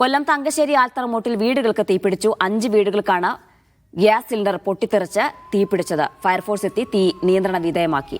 കൊല്ലം തങ്കശ്ശേരി ആൽത്തറമൂട്ടിൽ വീടുകൾക്ക് തീപിടിച്ചു. അഞ്ച് വീടുകൾക്കാണ് ഗ്യാസ് സിലിണ്ടർ പൊട്ടിത്തെറിച്ച് തീപിടിച്ചത്. ഫയർഫോഴ്സ് എത്തി തീ നിയന്ത്രണ വിധേയമാക്കി.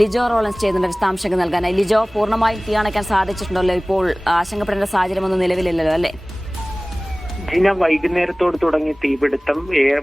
ലിജോ റോളൻസ് ചെയ്യുന്നുണ്ട് വിശദാംശങ്ങൾ നൽകാനായി. ലിജോ പൂർണമായും തീ അണയ്ക്കാൻ സാധിച്ചിട്ടുണ്ടല്ലോ. ഇപ്പോൾ ആശങ്കപ്പെടേണ്ട സാഹചര്യമൊന്നും നിലവിലില്ലല്ലോ അല്ലേ? ജിന വൈകുന്നേരത്തോട് തുടങ്ങിയ തീപിടുത്തം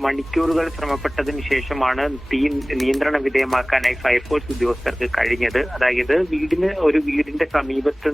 മണിക്കൂറുകൾ ശ്രമപ്പെട്ടതിന് ശേഷമാണ് തീ നിയന്ത്രണ വിധേയമാക്കാനായി ഫയർഫോഴ്സ് ഉദ്യോഗസ്ഥർക്ക് കഴിഞ്ഞത്. അതായത് വീടിന് ഒരു വീടിന്റെ സമീപത്ത്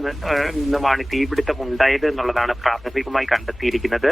നിന്നുമാണ് തീപിടുത്തം ഉണ്ടായത് എന്നുള്ളതാണ് പ്രാഥമികമായി കണ്ടെത്തിയിരിക്കുന്നത്.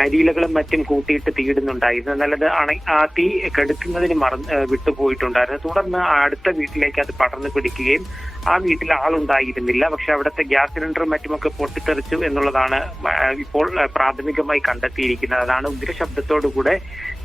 കരിയിലകളും മറ്റും കൂട്ടിയിട്ട് തീയിടുന്നുണ്ടായിരുന്നു. എന്നാൽ അത് അണ ആ തീ കെടുക്കുന്നതിന് മറന്ന് വിട്ടുപോയിട്ടുണ്ടായിരുന്നു. തുടർന്ന് അടുത്ത വീട്ടിലേക്ക് അത് പടർന്നു പിടിക്കുകയും ആ വീട്ടിൽ ആളുണ്ടായിരുന്നില്ല. പക്ഷെ അവിടുത്തെ ഗ്യാസ് സിലിണ്ടറും മറ്റുമൊക്കെ പൊട്ടിത്തെറിച്ചു എന്നുള്ളതാണ് ഇപ്പോൾ ഏഹ് പ്രാഥമികമായി കണ്ടെത്തിയിരിക്കുന്നത്. അതാണ് ഉഗ്രശബ്ദത്തോടുകൂടെ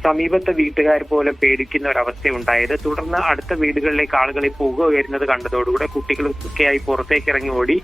സമീപത്തെ വീട്ടുകാർ പോലും പേടിക്കുന്ന ഒരവസ്ഥ ഉണ്ടായത് തുടർന്ന് അടുത്ത വീടുകളിലേക്ക് ആളുകളെ പുക ഉയരുന്നത് കണ്ടതോടുകൂടെ കുട്ടികളൊക്കെയായി പുറത്തേക്ക് ഇറങ്ങി ഓടി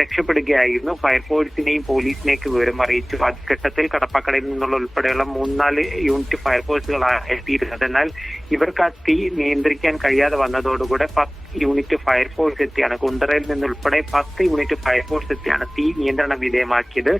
രക്ഷപ്പെടുകയായിരുന്നു. ഫയർഫോഴ്സിനെയും പോലീസിനെയൊക്കെ വിവരം അറിയിച്ചു. ഘട്ടത്തിൽ കടപ്പാക്കടയിൽ നിന്നുള്ള ഉൾപ്പെടെയുള്ള മൂന്നാൽ യൂണിറ്റ് ഫയർഫോഴ്സുകളാണ് എത്തിയിരുന്നത്. എന്നാൽ ഇവർക്ക് ആ തീ നിയന്ത്രിക്കാൻ കഴിയാതെ വന്നതോടുകൂടെ പത്ത് യൂണിറ്റ് ഫയർഫോഴ്സ് എത്തിയാണ്. കുണ്ടറയിൽ നിന്നുൾപ്പെടെ പത്ത് യൂണിറ്റ് ഫയർഫോഴ്സ് എത്തിയാണ് തീ നിയന്ത്രണ വിധേയമാക്കിയത്.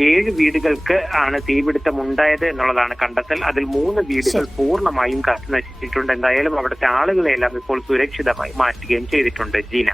ഏഴ് വീടുകൾക്ക് ആണ് തീപിടുത്തം ഉണ്ടായത് എന്നുള്ളതാണ് കണ്ടെത്തൽ. അതിൽ മൂന്ന് വീടുകൾ പൂർണമായും കത്തി നശിച്ചിട്ടുണ്ട് എന്തായാലും അവിടുത്തെ ആളുകളെല്ലാം ഇപ്പോൾ സുരക്ഷിതമായി മാറ്റുകയും ചെയ്തിട്ടുണ്ട് ജീന.